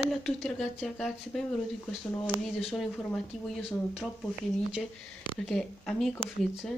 Bella a tutti ragazzi e ragazze, benvenuti in questo nuovo video, sono informativo, io sono troppo felice perché amico Fritz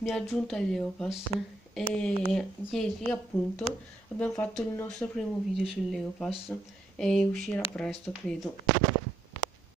mi ha aggiunto al Leopass e ieri appunto abbiamo fatto il nostro primo video sul Leopass e uscirà presto credo.